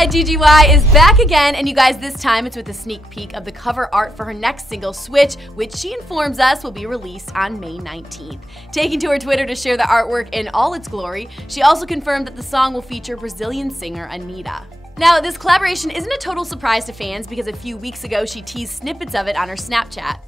IGGY is back again, and you guys, this time it's with a sneak peek of the cover art for her next single, Switch, which she informs us will be released on May 19th. Taking to her Twitter to share the artwork in all its glory, she also confirmed that the song will feature Brazilian singer Anitta. Now, this collaboration isn't a total surprise to fans because a few weeks ago she teased snippets of it on her Snapchat.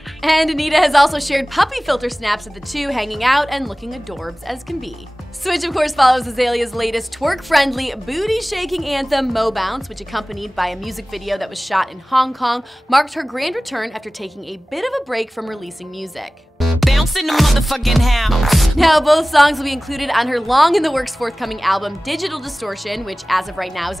And Anitta has also shared puppy filter snaps of the two hanging out and looking adorbs as can be. Switch, of course, follows Azalea's latest twerk-friendly, booty-shaking anthem, Mo Bounce, which accompanied by a music video that was shot in Hong Kong, marked her grand return after taking a bit of a break from releasing music. In the motherfucking house. Now, both songs will be included on her long in the works forthcoming album, Digital Distortion, which as of right now is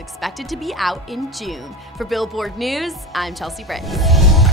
expected to be out in June. For Billboard News, I'm Chelsea Briggs.